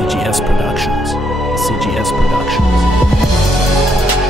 CGS Productions. CGS Productions.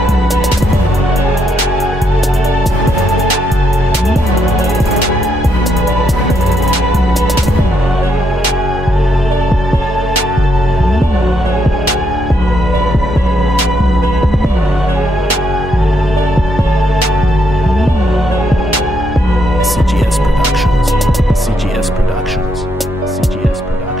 Productions. CGS Productions.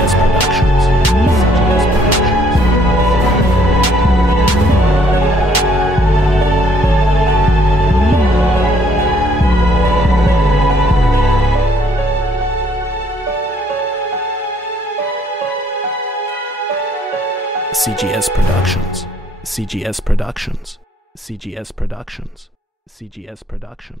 CGS Productions. CGS Productions. CGS Productions. CGS Productions.